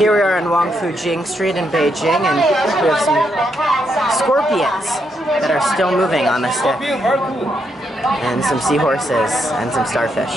Here we are on Wangfujing Street in Beijing, and we have some scorpions that are still moving on the stick, and some seahorses, and some starfish.